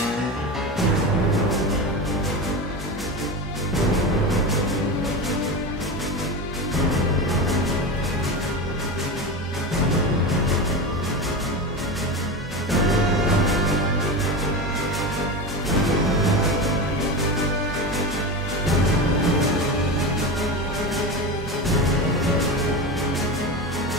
Peace.